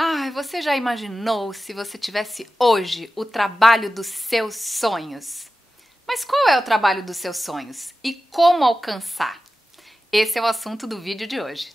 Ai, você já imaginou se você tivesse hoje o trabalho dos seus sonhos? Mas qual é o trabalho dos seus sonhos e como alcançar? Esse é o assunto do vídeo de hoje.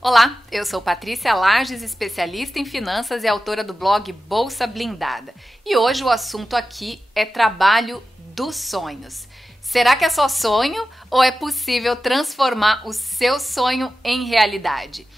Olá, eu sou Patrícia Lages, especialista em finanças e autora do blog Bolsa Blindada. E hoje o assunto aqui é trabalho dos sonhos. Será que é só sonho ou é possível transformar o seu sonho em realidade?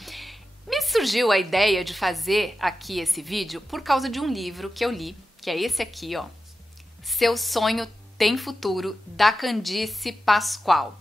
Me surgiu a ideia de fazer aqui esse vídeo por causa de um livro que eu li, que é esse aqui, ó. Seu sonho tem futuro, da Candice Pascoal.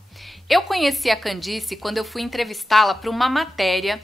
Eu conheci a Candice quando eu fui entrevistá-la para uma matéria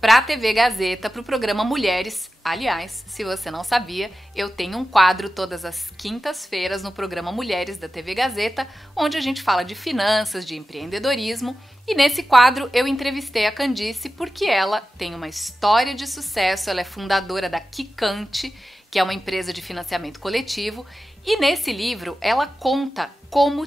para a TV Gazeta, para o programa Mulheres. Aliás, se você não sabia, eu tenho um quadro todas as quintas-feiras no programa Mulheres da TV Gazeta, onde a gente fala de finanças, de empreendedorismo. E nesse quadro eu entrevistei a Candice porque ela tem uma história de sucesso, ela é fundadora da Kikante, que é uma empresa de financiamento coletivo, e nesse livro ela conta como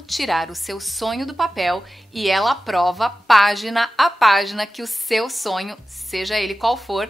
tirar o seu sonho do papel e ela prova página a página que o seu sonho, seja ele qual for,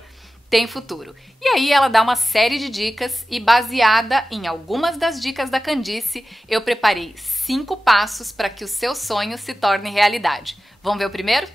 tem futuro. E aí ela dá uma série de dicas e baseada em algumas das dicas da Candice, eu preparei cinco passos para que o seu sonho se torne realidade. Vamos ver o primeiro?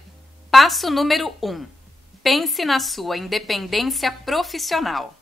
Passo número 1. Um, pense na sua independência profissional.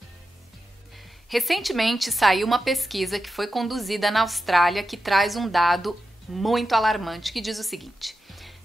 Recentemente saiu uma pesquisa que foi conduzida na Austrália que traz um dado muito alarmante que diz o seguinte: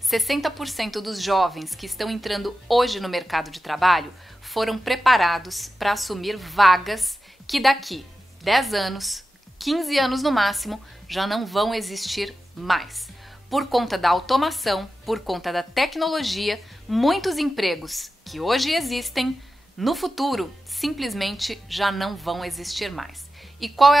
60% dos jovens que estão entrando hoje no mercado de trabalho foram preparados para assumir vagas que daqui 10 anos, 15 anos no máximo, já não vão existir mais. Por conta da automação, por conta da tecnologia, muitos empregos que hoje existem no futuro simplesmente já não vão existir mais. E qual é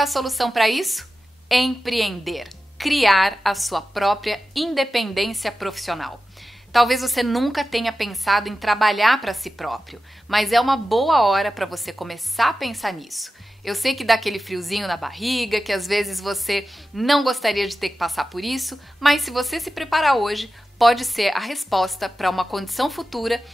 a solução para isso? Empreender, criar a sua própria independência profissional. Talvez você nunca tenha pensado em trabalhar para si próprio, mas é uma boa hora para você começar a pensar nisso. Eu sei que dá aquele friozinho na barriga, que às vezes você não gostaria de ter que passar por isso, mas se você se preparar hoje, pode ser a resposta para uma condição futura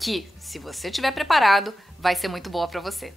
que, se você estiver preparado, vai ser muito boa para você.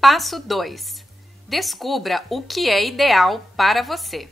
Passo 2. Descubra o que é ideal para você.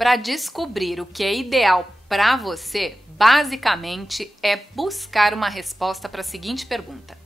Para descobrir o que é ideal para você, basicamente é buscar uma resposta para a seguinte pergunta: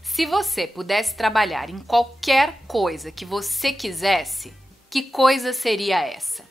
Se você pudesse trabalhar em qualquer coisa que você quisesse, que coisa seria essa?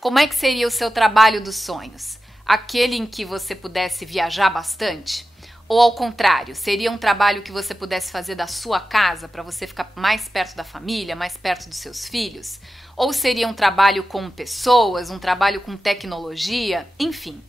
Como é que seria o seu trabalho dos sonhos? Aquele em que você pudesse viajar bastante? Ou ao contrário, seria um trabalho que você pudesse fazer da sua casa para você ficar mais perto da família, mais perto dos seus filhos? Ou seria um trabalho com pessoas, um trabalho com tecnologia? Enfim,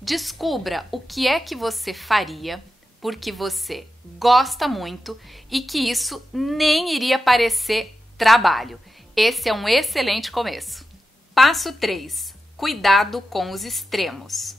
descubra o que é que você faria porque você gosta muito e que isso nem iria parecer trabalho. Esse é um excelente começo. Passo 3: cuidado com os extremos.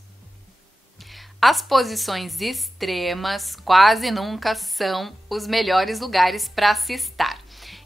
As posições extremas quase nunca são os melhores lugares para se estar.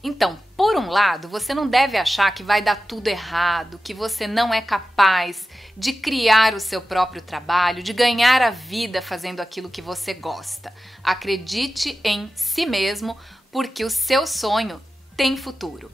Então, por um lado, você não deve achar que vai dar tudo errado, que você não é capaz de criar o seu próprio trabalho, de ganhar a vida fazendo aquilo que você gosta. Acredite em si mesmo, porque o seu sonho tem futuro.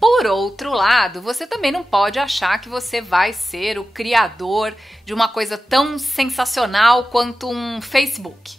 Por outro lado, você também não pode achar que você vai ser o criador de uma coisa tão sensacional quanto um Facebook.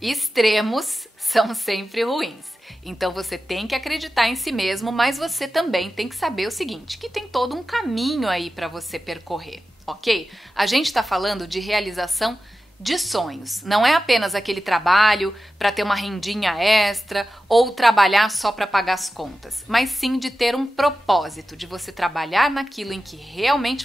Extremos são sempre ruins. Então você tem que acreditar em si mesmo, mas você também tem que saber o seguinte, que tem todo um caminho aí para você percorrer, OK? A gente está falando de realização de sonhos. Não é apenas aquele trabalho para ter uma rendinha extra ou trabalhar só para pagar as contas, mas sim de ter um propósito, de você trabalhar naquilo em que realmente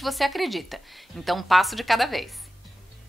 você acredita. Então, passo de cada vez.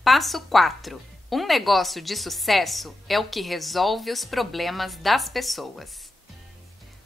Passo 4. Um negócio de sucesso é o que resolve os problemas das pessoas.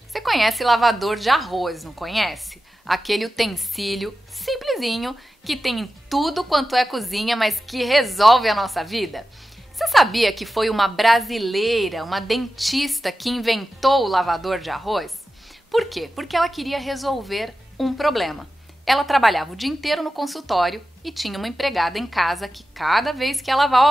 Você conhece lavador de arroz, não conhece? aquele utensílio simplesinho que tem em tudo quanto é cozinha, mas que resolve a nossa vida. Você sabia que foi uma brasileira, uma dentista, que inventou o lavador de arroz? Por quê? Porque ela queria resolver um problema. Ela trabalhava o dia inteiro no consultório e tinha uma empregada em casa que cada vez que ia lavar o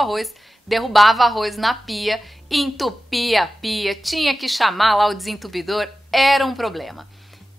arroz, derrubava arroz na pia, entupia a pia, tinha que chamar lá o desentupidor, era um problema.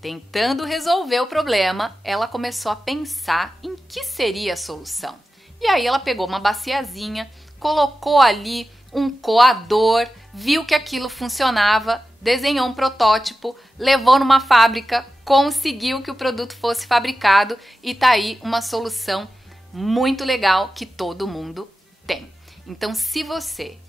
Tentando resolver o problema, ela começou a pensar em que seria a solução. E aí ela pegou uma baciazinha, colocou ali um coador, viu que aquilo funcionava, desenhou um protótipo, levou numa fábrica, conseguiu que o produto fosse fabricado e tá aí uma solução muito legal que todo mundo tem. Então, se você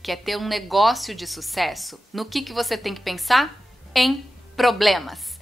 quer ter um negócio de sucesso, no que, que você tem que pensar? Em problemas.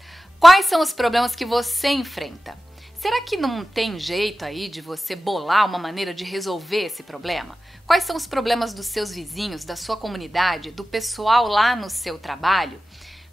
Quais são os problemas que você enfrenta? Será que não tem jeito aí de você bolar uma maneira de resolver esse problema? Quais são os problemas dos seus vizinhos, da sua comunidade, do pessoal lá no seu trabalho?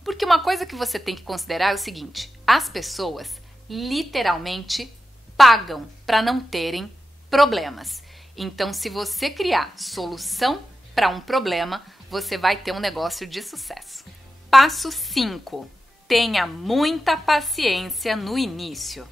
Porque uma coisa que você tem que considerar é o seguinte: as pessoas literalmente pagam para não terem problemas. Então, se você criar solução para um problema, você vai ter um negócio de sucesso. Passo 5. Tenha muita paciência no início.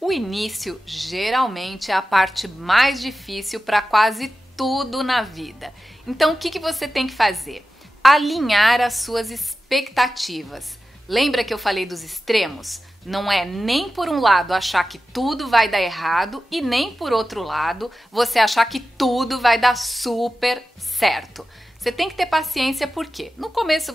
O início geralmente é a parte mais difícil para quase tudo na vida. Então, o que, que você tem que fazer? Alinhar as suas expectativas. Lembra que eu falei dos extremos? Não é nem por um lado achar que tudo vai dar errado e nem por outro lado você achar que tudo vai dar super certo. Você tem que ter paciência porque no começo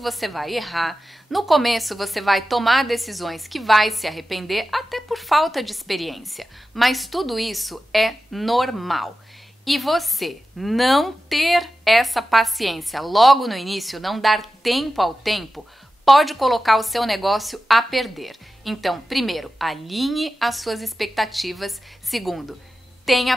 você vai errar, no começo você vai tomar decisões que vai se arrepender até por falta de experiência, mas tudo isso é normal. E você não ter essa paciência logo no início, não dar tempo ao tempo, pode colocar o seu negócio a perder. Então, primeiro, alinhe as suas expectativas. Segundo, tenha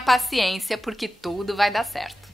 paciência porque tudo vai dar certo.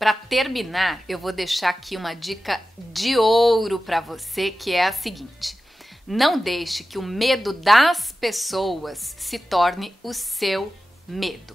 Para terminar, eu vou deixar aqui uma dica de ouro para você, que é a seguinte: não deixe que o medo das pessoas se torne o seu medo.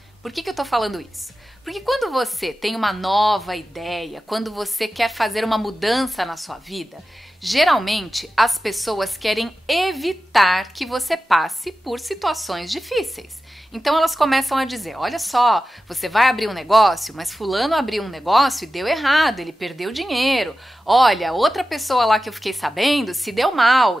Por que, que eu estou falando isso? Porque quando você tem uma nova ideia, quando você quer fazer uma mudança na sua vida, geralmente as pessoas querem evitar que você passe por situações difíceis. Então elas começam a dizer: olha só, você vai abrir um negócio, mas Fulano abriu um negócio e deu errado, ele perdeu dinheiro. Olha, outra pessoa lá que eu fiquei sabendo se deu mal,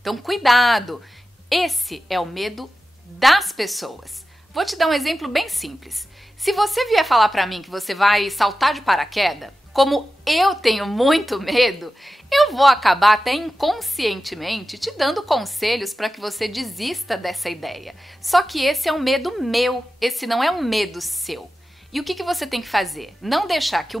então cuidado. Esse é o medo das pessoas. Vou te dar um exemplo bem simples. Se você vier falar para mim que você vai saltar de paraquedas, como eu tenho muito medo, eu vou acabar até inconscientemente te dando conselhos para que você desista dessa ideia. Só que esse é um medo meu, esse não é um medo seu. E o que, que você tem que fazer? Não deixar que o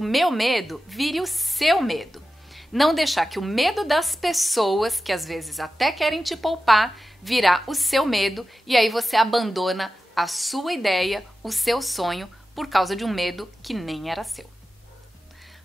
meu medo vire o seu medo. Não deixar que o medo das pessoas, que às vezes até querem te poupar, virar o seu medo e aí você abandona a sua ideia, o seu sonho, por causa de um medo que nem era seu.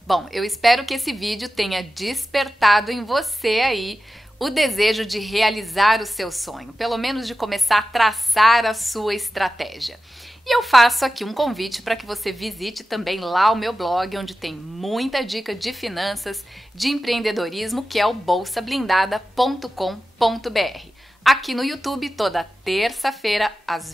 Bom, eu espero que esse vídeo tenha despertado em você aí o desejo de realizar o seu sonho, pelo menos de começar a traçar a sua estratégia. E eu faço aqui um convite para que você visite também lá o meu blog, onde tem muita dica de finanças, de empreendedorismo, que é o bolsablindada.com.br. Aqui no YouTube, toda terça-feira, às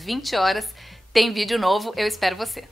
20 horas, tem vídeo novo. Eu espero você.